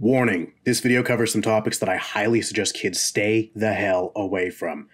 Warning this video covers some topics that I highly suggest kids stay the hell away from.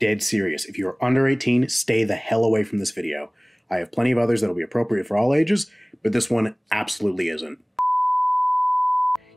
Dead serious. If you're under 18, stay the hell away from this video. I have plenty of others that'll be appropriate for all ages, but this one absolutely isn't.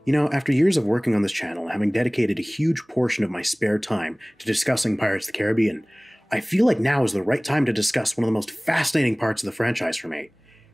You know, after years of working on this channel, and having dedicated a huge portion of my spare time to discussing Pirates of the Caribbean, I feel like now is the right time to discuss one of the most fascinating parts of the franchise for me.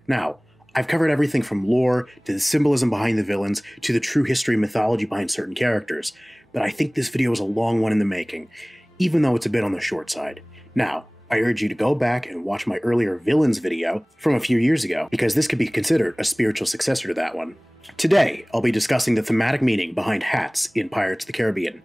Now, I've covered everything from lore to the symbolism behind the villains to the true history and mythology behind certain characters, but I think this video is a long one in the making, even though it's a bit on the short side. Now, I urge you to go back and watch my earlier villains video from a few years ago, because this could be considered a spiritual successor to that one. Today, I'll be discussing the thematic meaning behind hats in Pirates of the Caribbean.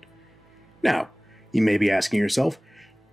Now, you may be asking yourself,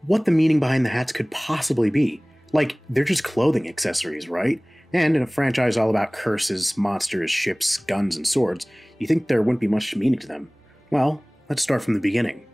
what the meaning behind the hats could possibly be? Like, they're just clothing accessories, right? And in a franchise all about curses, monsters, ships, guns, and swords, you think there wouldn't be much meaning to them. Well, let's start from the beginning.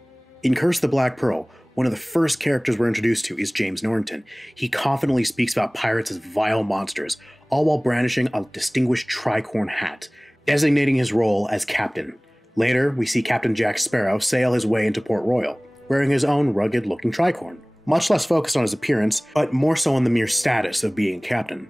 In Curse the Black Pearl, one of the first characters we're introduced to is James Norrington. He confidently speaks about pirates as vile monsters, all while brandishing a distinguished tricorn hat, designating his role as captain. Later, we see Captain Jack Sparrow sail his way into Port Royal, wearing his own rugged looking tricorn, much less focused on his appearance, but more so on the mere status of being captain.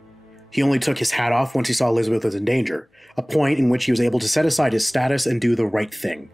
He only took his hat off once he saw Elizabeth was in danger, a point in which he was able to set aside his status and do the right thing.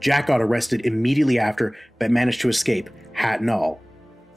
Jack got arrested immediately after, but managed to escape, hat and all,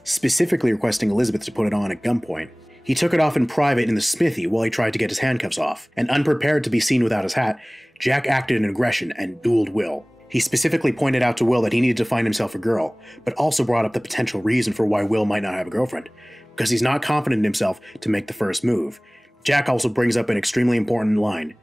specifically requesting Elizabeth to put it on at gunpoint. He took it off in private in the smithy while he tried to get his handcuffs off, and unprepared to be seen without his hat, Jack acted in aggression and dueled Will. He specifically pointed out to Will that he needed to find himself a girl, but also brought up the potential reason for why Will might not have a girlfriend, because he's not confident in himself to make the first move, Jack also brings up an extremely important line.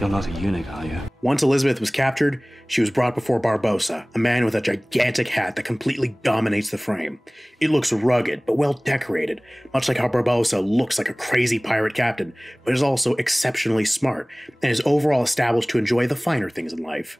You're not a eunuch, are you? Once Elizabeth was captured, she was brought before Barbossa, a man with a gigantic hat that completely dominates the frame. It looks rugged, but well decorated, much like how Barbossa looks like a crazy pirate captain, but is also exceptionally smart, and is overall established to enjoy the finer things in life.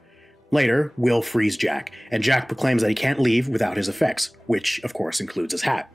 Later, Will frees Jack, and Jack proclaims that he can't leave without his effects, which, of course, includes his hat.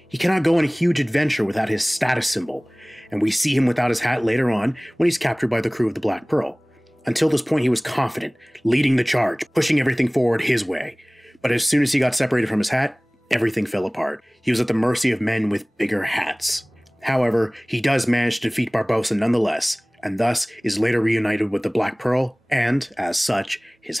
He cannot go on a huge adventure without his status symbol, and we see him without his hat later on when he's captured by the crew of the Black Pearl. Until this point, he was confident, leading the charge, pushing everything forward his way. But as soon as he got separated from his hat, everything fell apart. He was at the mercy of men with bigger hats. However, he does manage to defeat Barbossa nonetheless, and thus is later reunited with the Black Pearl and, as such, his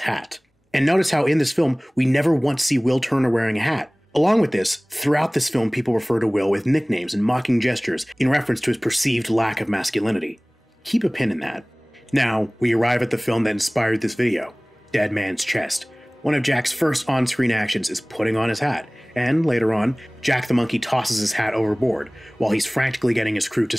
hat. And notice how in this film, we never once see Will Turner wearing a hat. Along with this, throughout this film, people refer to Will with nicknames and mocking gestures in reference to his perceived lack of masculinity. Keep a pin in that. Now, we arrive at the film that inspired this video Dead Man's Chest. One of Jack's first on screen actions is putting on his hat, and later on, Jack the Monkey tosses his hat overboard while he's frantically getting his crew to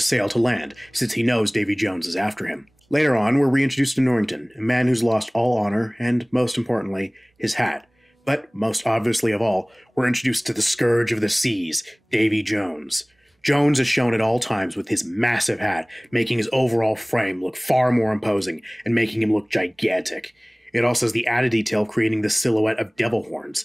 sail to land since he knows Davy Jones is after him. Later on, we're reintroduced to Norrington, a man who's lost all honor and, most importantly, his hat but most obviously of all, we're introduced to the scourge of the seas, Davy Jones. Jones is shown at all times with his massive hat, making his overall frame look far more imposing and making him look gigantic. It also has the added detail creating the silhouette of devil horns.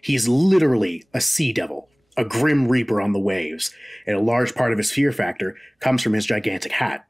He's literally a sea devil, a grim reaper on the waves, and a large part of his fear factor comes from his gigantic hat.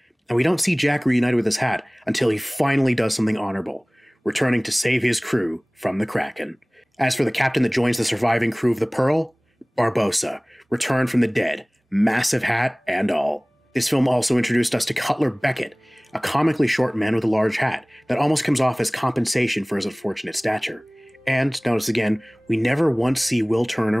And we don't see Jack reunited with his hat until he finally does something honorable, returning to save his crew from the Kraken. As for the captain that joins the surviving crew of the Pearl, Barbossa, returned from the dead, massive hat and all. This film also introduced us to Cutler Beckett, a comically short man with a large hat that almost comes off as compensation for his unfortunate stature. And notice again, we never once see Will Turner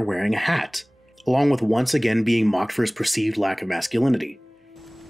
wearing a hat, along with once again being mocked for his perceived lack of masculinity.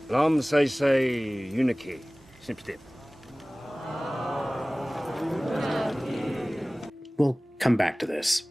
L'homme say say unique, We'll come back to this.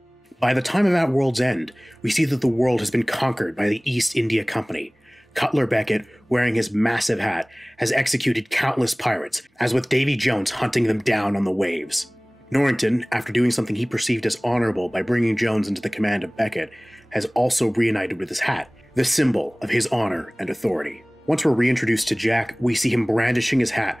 By the time of At World's End, we see that the world has been conquered by the East India Company. Cutler Beckett, wearing his massive hat, has executed countless pirates, as with Davy Jones hunting them down on the waves. Norrington, after doing something he perceived as honorable by bringing Jones into the command of Beckett, has also reunited with his hat, the symbol of his honor and authority. Once we're reintroduced to Jack, we see him brandishing his hat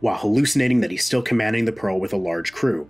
while hallucinating that he's still commanding the Pearl with a large crew.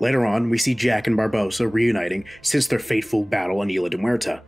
Later on, we see Jack and Barbossa reuniting since their fateful battle on Isla de Muerta.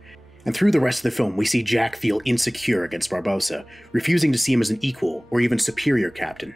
And through the rest of the film, we see Jack feel insecure against Barbossa, refusing to see him as an equal or even superior captain.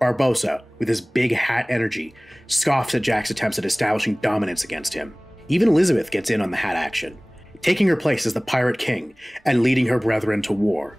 Barbossa, with his big hat energy, scoffs at Jack's attempts at establishing dominance against him. Even Elizabeth gets in on the hat action, taking her place as the Pirate King and leading her brethren to war.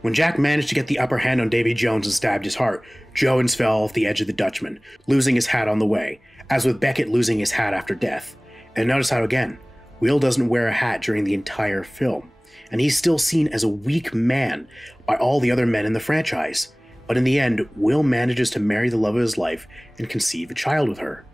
When Jack managed to get the upper hand on Davy Jones and stabbed his heart, Jones fell off the edge of the Dutchman, losing his hat on the way, as with Beckett losing his hat after death. And notice how, again, Will doesn't wear a hat during the entire film, and he's still seen as a weak man by all the other men in the franchise. But in the end, Will manages to marry the love of his life and conceive a child with her.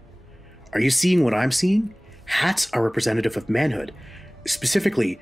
Are you seeing what I'm seeing? Hats are representative of manhood, specifically,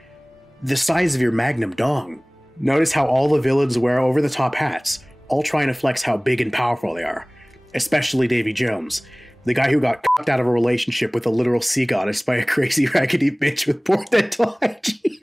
the size of your magnum dong. Notice how all the villains wear over the top hats, all trying to flex how big and powerful they are, especially Davy Jones, the guy who got cut out of a relationship with a literal sea goddess by a crazy raggedy bitch with poor dental hygiene.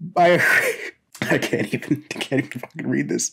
by a, I can't even I can't even fucking read this.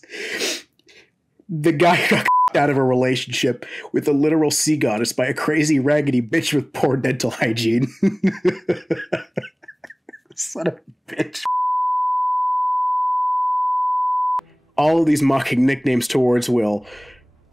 The guy who got cut out of a relationship with a literal sea goddess by a crazy raggedy bitch with poor dental hygiene. Son of a bitch. All of these mocking nicknames towards Will.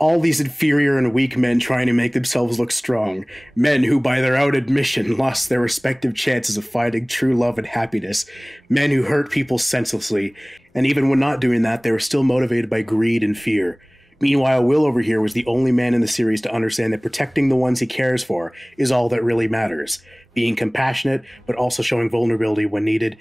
All these inferior and weak men trying to make themselves look strong. Men who, by their own admission, lost their respective chances of finding true love and happiness. Men who hurt people senselessly. And even when not doing that, they were still motivated by greed and fear. Meanwhile, Will over here was the only man in the series to understand that protecting the ones he cares for is all that really matters. Being compassionate, but also showing vulnerability when needed,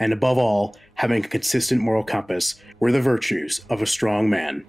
and above all, having a consistent moral compass were the virtues of a strong man.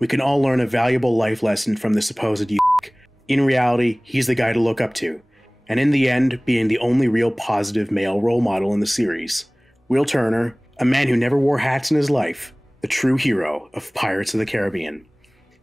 We can all learn a valuable life lesson from the supposed eunuch. In reality, he's the guy to look up to, and in the end, being the only real positive male role model in the series. Will Turner, a man who never wore hats in his life, the true hero of Pirates of the Caribbean.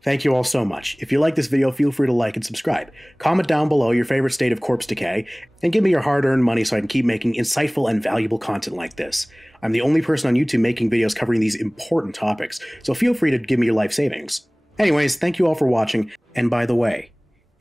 Thank you all so much. If you like this video, feel free to like and subscribe. Comment down below your favorite state of corpse decay, and give me your hard-earned money so I can keep making insightful and valuable content like this. I'm the only person on YouTube making videos covering these important topics, so feel free to give me your life savings. Anyways, thank you all for watching, and by the way,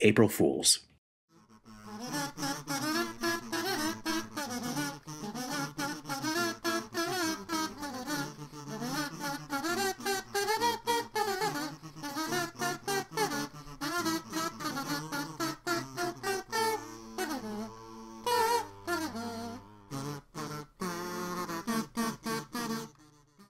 April Fools.